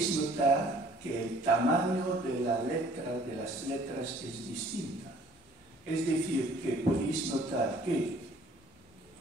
podéis notar que el tamaño de la letra de las letras es distinta. Es decir, que podéis notar que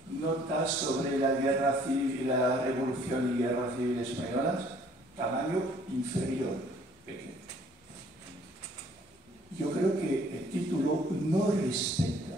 notas sobre la guerra civil, la revolución y guerra civil españolas, tamaño inferior, pequeño. Yo creo que el título no respeta,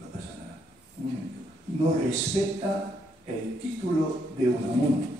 no pasa nada, no respeta el título de Unamuno.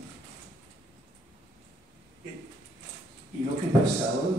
Y lo que pasa hoy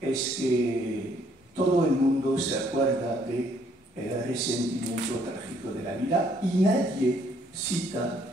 es que todo el mundo se acuerda de el resentimiento trágico de la vida y nadie cita,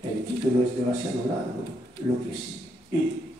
el título es demasiado largo, lo que sigue. Y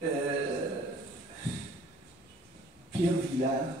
eh, Pierre Vilar,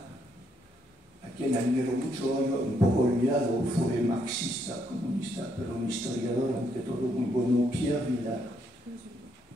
a quien admiro mucho, un poco olvidado, fue marxista, comunista, pero un historiador ante todo muy bueno, Pierre Vilar,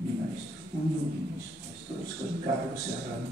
mi maestro, uno de mis maestros, con Carlos Serrano.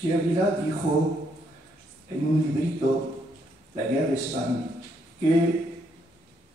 Pierre Vilar dijo en un librito, La guerra de España, que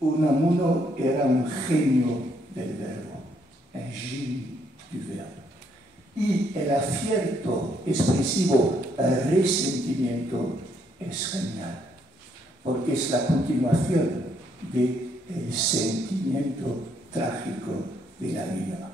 Unamuno era un genio del verbo, un genio du verbo. Y el acierto expresivo, el resentimiento, es genial, porque es la continuación del sentimiento trágico de la vida.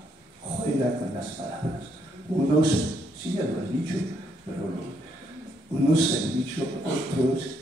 Juega con las palabras. Unos, sí ya lo has dicho, pero unos han dicho, otros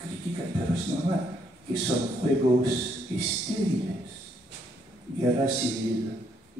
critican, pero es normal, que son juegos estériles. Guerra civil,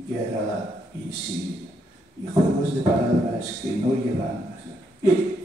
guerra civil. Y juegos de palabras que no llevan a Bien,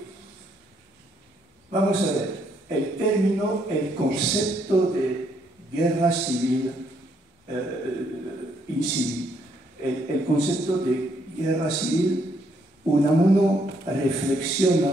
vamos a ver. El término, el concepto de guerra civil, eh, civil, el, el concepto de guerra civil Unamuno reflexiona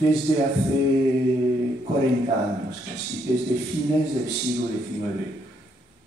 desde hace 40 años casi, desde fines del siglo XIX.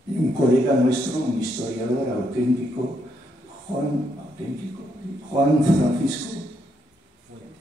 Un colega nuestro, un historiador auténtico, Juan, auténtico, Juan Francisco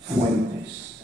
Fuentes,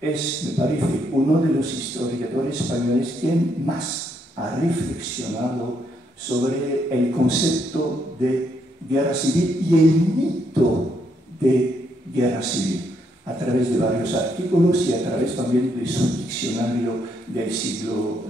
es, me parece, uno de los historiadores españoles que más ha reflexionado sobre el concepto de guerra civil y el mito de guerra civil a través de varios artículos y a través también de su diccionario del siglo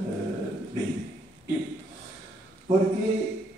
XX. Eh, porque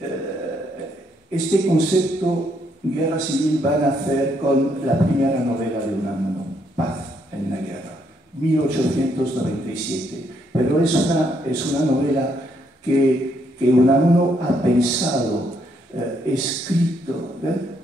eh, este concepto guerra civil va a nacer con la primera novela de Unamuno, Paz en la guerra, 1897. Pero es una, es una novela que, que Unamuno ha pensado, eh, escrito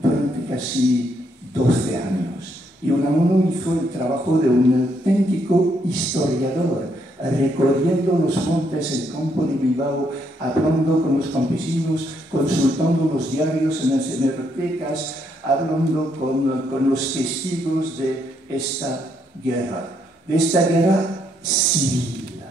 durante casi 12 años. Y Unamuno hizo el trabajo de un auténtico historiador, recorriendo los montes, el campo de Bilbao, hablando con los campesinos, consultando los diarios en las hemerotecas, hablando con, con los testigos de esta guerra, de esta guerra civil,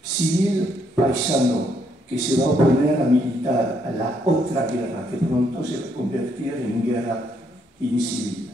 civil paisano, que se va a oponer a militar a la otra guerra, que pronto se va a convertir en guerra incivil.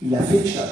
Y la fecha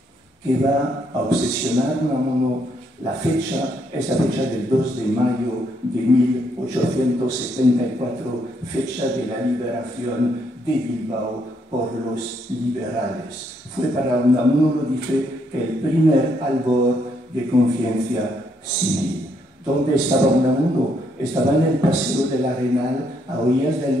que va a obsesionar Unamuno, la fecha es la fecha del 2 de mayo de 1874, fecha de la liberación de Bilbao por los liberales. Fue para Unamuno, lo dice, el primer albor de conciencia civil. ¿Dónde estaba Unamuno? Estaba en el paseo del Arenal, a orillas del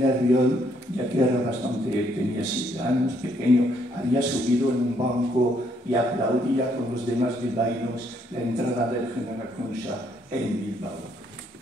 Nervión, ya que era bastante, tenía siete años, pequeño, había subido en un banco y aplaudía con los demás bilbaínos la entrada del general Concha en Bilbao.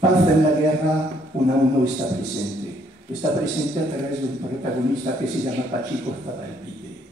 Paz en la guerra, Unamuno está presente. Está presente a través de un protagonista que se llama Pachico Zabalpide,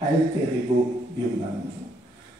alter ego de Unamuno.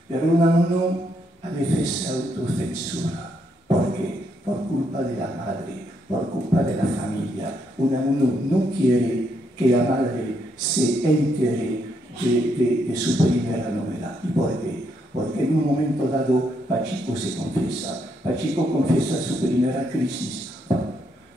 Pero Unamuno a veces se autocensura. ¿Por qué? Por culpa de la madre, por culpa de la familia. Unamuno no quiere que la madre se entere de, su primera novela. ¿Y por qué? Porque en un momento dado Pachico se confiesa. Pachico confiesa su primera crisis.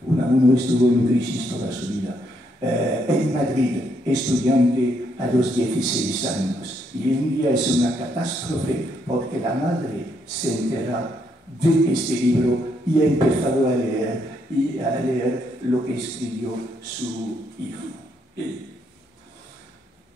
Uno estuvo en crisis toda su vida. Eh, en Madrid, estudiante a los 16 años. Y un día es una catástrofe porque la madre se entera de este libro y ha empezado a leer y a leer lo que escribió su hijo.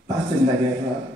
Paz en la guerra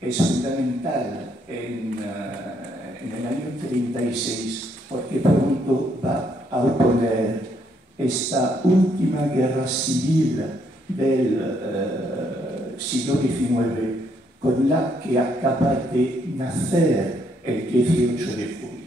es fundamental en, eh, en el año 36 porque pronto va a oponer esta última guerra civil del uh, siglo XIX con la que acaba de nacer el 18 de julio.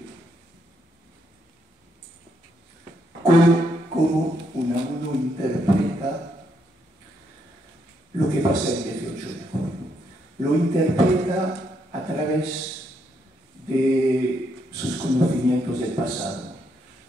Cómo, Unamuno interpreta lo que pasa el 18 de julio. Lo interpreta a través de sus conocimientos del pasado.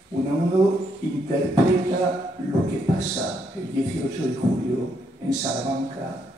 Unamuno interpreta lo que pasa el 18 de julio en Salamanca,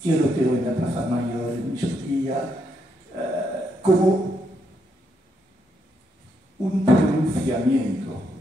tiroteo en la Plaza Mayor, en Misoquilla, eh, como un pronunciamiento.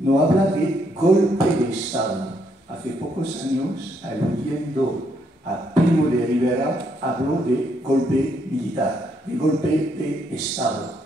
No habla de golpe de Estado. Hace pocos años, aludiendo a Primo de Rivera, habló de golpe militar, de golpe de Estado.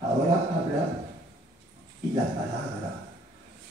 Ahora habla y la palabra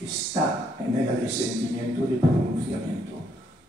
está en el resentimiento de pronunciamiento.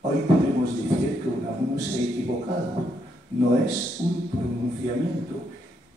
Hoy podemos decir que uno se ha equivocado, no es un pronunciamiento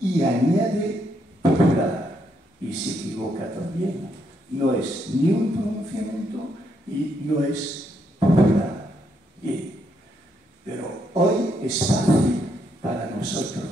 y añade popular y se equivoca también. No es ni un pronunciamiento y no es popular. Bien, pero hoy es fácil para nosotros.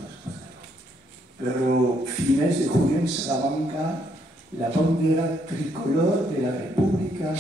Pero fines de julio en Salamanca la bandera tricolor de la República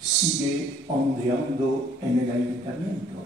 sigue ondeando en el ayuntamiento.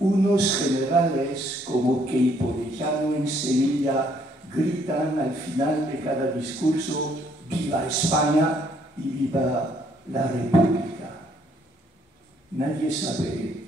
Unos generales como Queipodellano en Sevilla gritan al final de cada discurso ¡Viva España y viva la República! Nadie sabe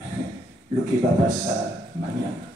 lo que va a pasar mañana.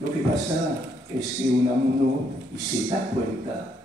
Lo que pasa es que Unamuno, y se da cuenta,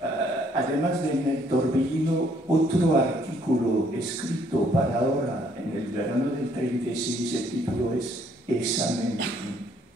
uh, además de en el torbellino, otro artículo escrito para ahora, en el verano del 36, el título es Examen,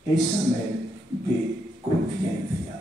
examen de conciencia.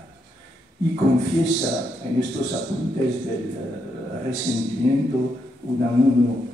Y confiesa en estos apuntes del uh, resentimiento Unamuno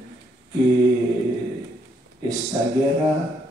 que esta guerra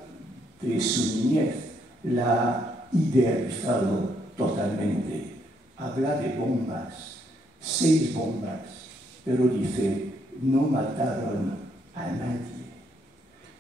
de su niñez la idealizado totalmente. Habla de bombas, seis bombas, pero dice, no mataron a nadie.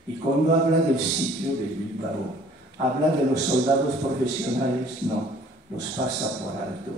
Y cuando habla del sitio de Bilbao, habla de los soldados profesionales, no, los pasa por alto.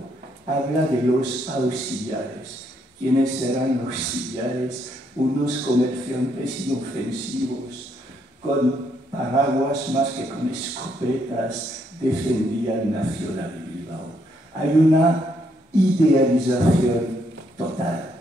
Habla de los auxiliares. ¿Quiénes serán los auxiliares? Unos comerciantes inofensivos, con paraguas más que con escopetas, defendían la ciudad de Bilbao. Hay una idealización total,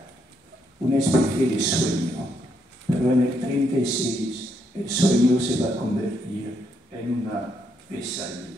una especie de sueño, pero en el 36 el sueño se va a convertir en una pesadilla.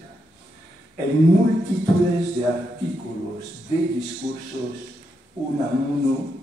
En multitudes de artículos, de discursos, Unamuno,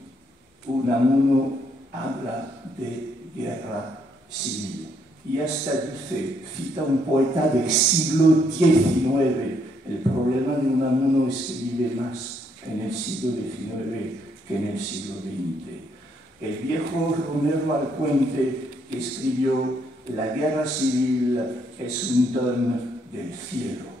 Unamuno habla de guerra civil y hasta dice, cita un poeta del siglo XIX, el problema de Unamuno es que vive más en el siglo XIX que en el siglo XX. El viejo Romero Alcuente que escribió La guerra civil es un don del cielo.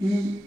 Y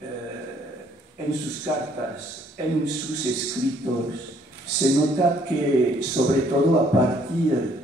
eh, en sus cartas, en sus escritos, se nota que sobre todo a partir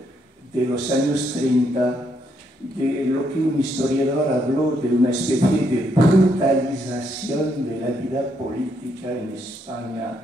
de los años 30, de lo que un historiador habló de una especie de brutalización de la vida política en España,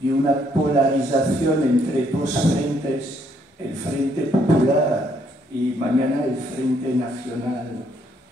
de una polarización entre dos frentes, el Frente Popular y mañana el Frente Nacional,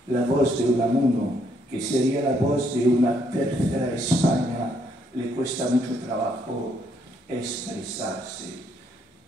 la voz de Unamuno, que sería la voz de una tercera España, le cuesta mucho trabajo expresarse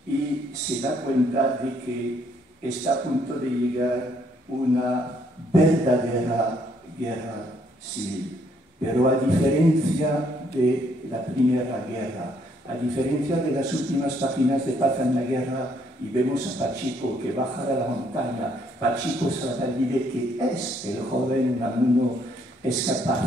y se da cuenta de que está a punto de llegar una verdadera guerra civil. Pero a diferencia de la Primera Guerra, a diferencia de las últimas páginas de Paz en la Guerra, y vemos a Pachico que baja de la montaña, Pachico Saladide, que es el joven Namuno, es capaz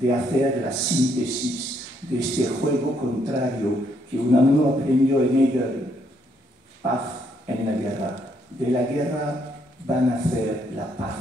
de hacer la síntesis de este juego contrario que Unamuno aprendió en Hegel, paz en la guerra. De la guerra van a hacer la paz,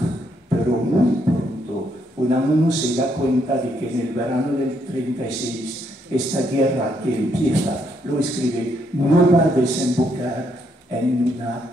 pero muy pronto Unamuno se da cuenta de que en el verano del 36 esta guerra que empieza, lo escribe, no va a desembocar en una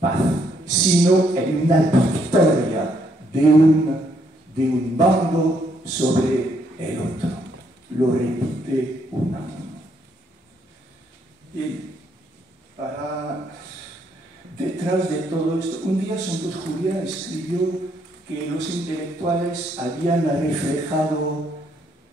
paz, sino en una victoria de un, de un bando sobre el otro. Lo repite Unamuno. Y para detrás de todo esto, un día Santos Julián escribió que los intelectuales habían reflejado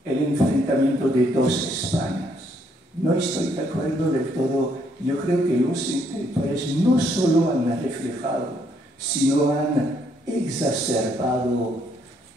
el enfrentamiento de dos Españas. No estoy de acuerdo del todo. Yo creo que los intelectuales no solo han reflejado, sino han exacerbado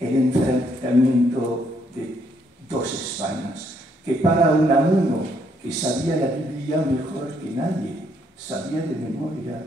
el enfrentamiento de dos Españas, que para un Unamuno, que sabía la Biblia mejor que nadie, sabía de memoria,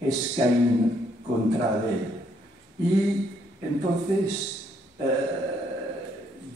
es Caín contra Abel. Y entonces, eh,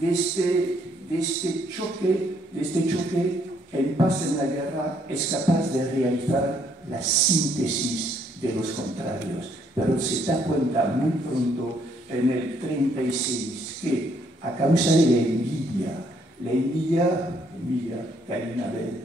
de, este, de, este choque, de este choque, el paz en la guerra es capaz de realizar la síntesis de los contrarios, pero se da cuenta muy pronto en el 36 que a causa de la envidia, la envidia, envidia, Abel,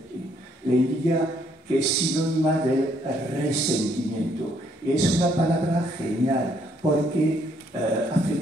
la envidia que es sinónima del resentimiento. Es una palabra genial, porque eh, hace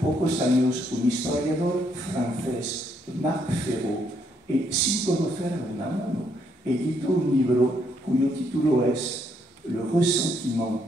pocos años un historiador francés, Marc Ferraud, y sin conocer a Unamuno, editó un libro cuyo título es Le ressentiment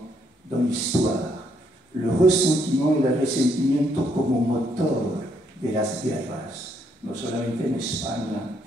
dans l'histoire, le ressentiment y el resentimiento como motor de las guerras, no solamente en España,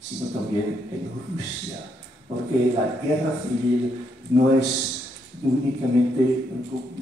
sino también en Rusia, porque la guerra civil no es únicamente,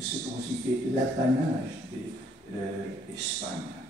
se dice, la panache de eh, España.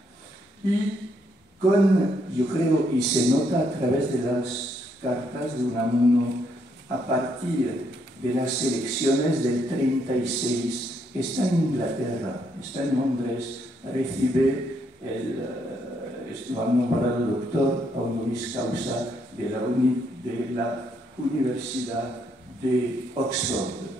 Y con, yo creo, y se nota a través de las cartas de Unamuno, a partir de las elecciones del 36, está en Inglaterra, está en Londres, recibe el, uh, esto han nombrado doctor honoris causa de la, uni, de la Universidad de Oxford.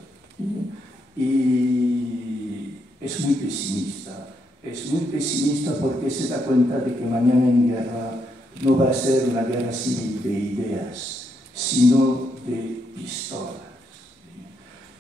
Y es muy pesimista. Es muy pesimista porque se da cuenta de que mañana en guerra no va a ser una guerra civil de ideas, sino de pistolas.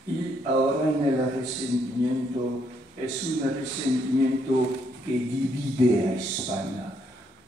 Y ahora en el resentimiento es un resentimiento que divide a España.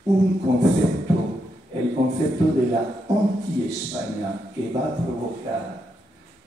Un concepto, el concepto de la anti-España que va a provocar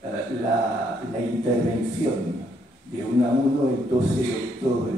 uh, la, la, intervención de Unamuno el 12 de octubre.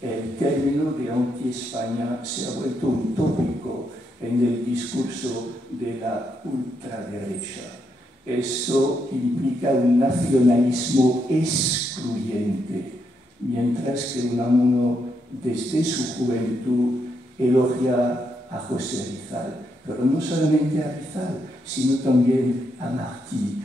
El término de anti-España se ha vuelto un tópico en el discurso de la ultraderecha. Eso implica un nacionalismo excluyente, mientras que Unamuno desde su juventud elogia a José Rizal, pero no solamente a Rizal, sino también a Martí,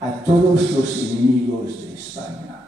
a todos los enemigos de España.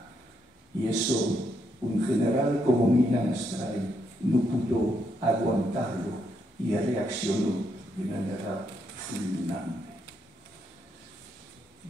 Y eso un general como Milan Astray no pudo aguantarlo y reaccionó de manera fulminante.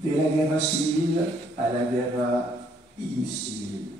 De la guerra civil a la guerra incivil.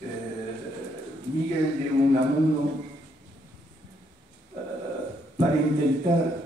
Eh, Miguel de Unamuno, eh, para intentar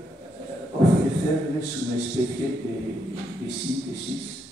ofrecerles una especie de, síntesis.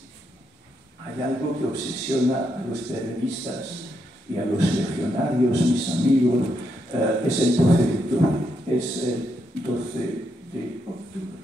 Hay algo que obsesiona a los periodistas y a los legionarios, mis amigos, uh, es el 12 de octubre. Es el 12 de octubre.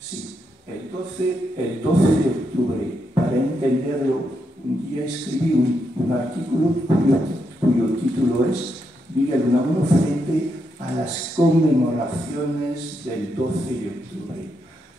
Sí, el 12, el 12 de octubre, para entenderlo un día escribí un, un artículo cuyo, cuyo, título es Miguel Unamuno frente a las conmemoraciones del 12 de octubre.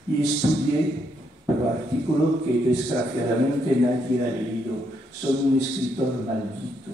Y estudié el artículo que desgraciadamente nadie ha leído. Soy un escritor maldito.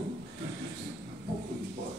Poco importa.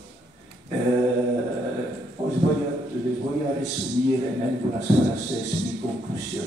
Eh, os voy a, les voy a resumir en algunas frases mi conclusión.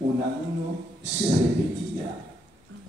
Unamuno se repetía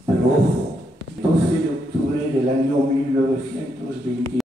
pero ojo, 12 de octubre del año 1920.